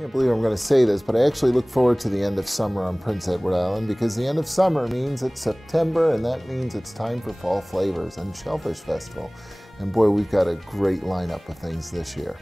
can't believe I'm going to say this, but I actually look forward to the end of summer on Prince Edward Island because the end of summer means it's September and that means it's time for fall flavors and Shellfish Festival. And boy, we've got a great lineup of things this year.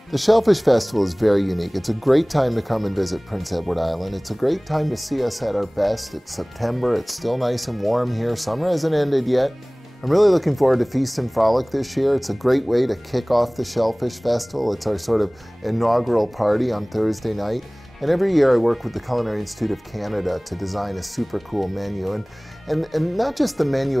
The Shellfish Festival is very unique. It's a great time to come and visit Prince Edward Island. It's a great time to see us at our best. It's September, it's still nice and warm here. Summer hasn't ended yet. I'm really looking forward to Feast and Frolic this year. It's a great way to kick off the Shellfish Festival. It's our sort of inaugural party on Thursday night. And every year I work with the Culinary Institute of Canada to design a super cool menu. And, and, and not just the menu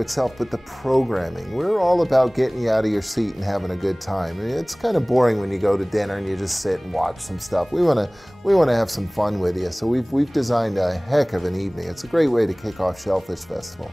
itself, but the programming. We're all about getting you out of your seat and having a good time. I mean, it's kind of boring when you go to dinner and you just sit and watch some stuff. We want to we want to have some fun with you. So we've, we've designed a heck of an evening. It's a great way to kick off Shellfish Festival.